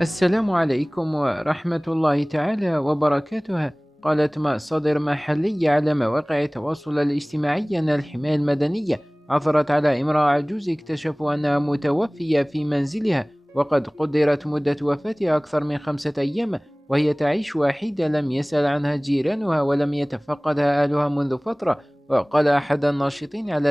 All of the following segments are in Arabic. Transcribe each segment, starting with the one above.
السلام عليكم ورحمة الله تعالى وبركاته. قالت مصادر محلية على مواقع التواصل الاجتماعي أن الحماية المدنية عثرت على امرأة عجوز اكتشفوا أنها متوفية في منزلها وقد قدرت مدة وفاتها أكثر من خمسة أيام وهي تعيش وحيدة لم يسأل عنها جيرانها ولم يتفقدها أهلها منذ فترة. وقال أحد الناشطين على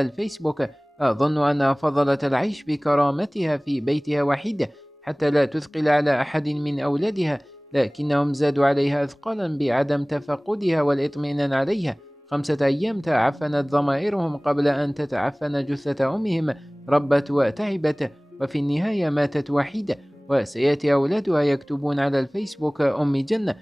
الفيسبوك أظن أنها فضلت العيش بكرامتها في بيتها وحيدة حتى لا تثقل على أحد من أولادها لكنهم زادوا عليها أثقالا بعدم تفقدها والإطمئنان عليها. خمسة أيام تعفنت ضمائرهم قبل أن تتعفن جثة أمهم. ربت وتعبت وفي النهاية ماتت وحيدة. وسيأتي أولادها يكتبون على الفيسبوك أم جنة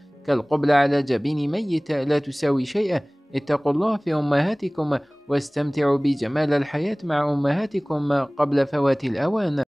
كالقبلة على جبين ميت لا تساوي شيئا. اتقوا الله في أمهاتكم واستمتعوا بجمال الحياة مع أمهاتكم قبل فوات الأوان.